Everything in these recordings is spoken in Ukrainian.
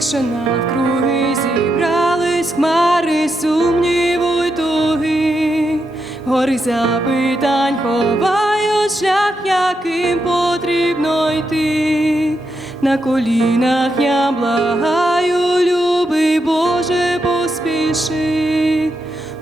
якщо навкруги зібрались хмари, сумніву й туги, гори запитань ховають шлях, яким потрібно йти. На колінах я благаю, люби, Боже, поспіши,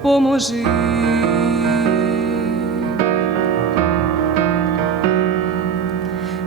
поможи.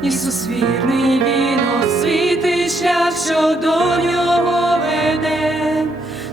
Ісус вірний він освіт свій шлях, що до нього веде,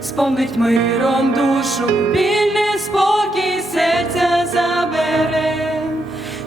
сповнить миром душу, біль спокій серця забере,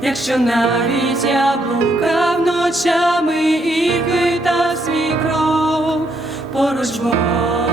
якщо навіть я блукав ночами і китав свій кров поруч Бог.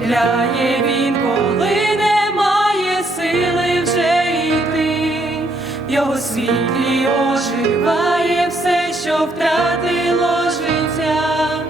петляє він, коли немає сили вже йти, в його світлі оживає все, що втратило життя,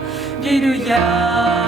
вірю я.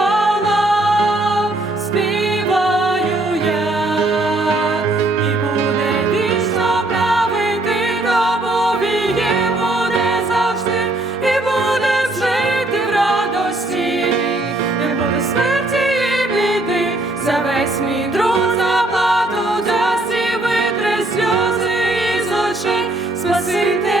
see things.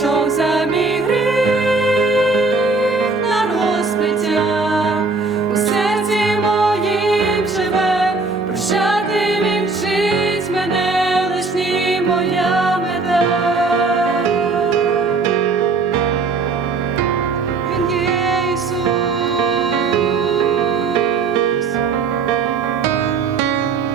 прийшов за.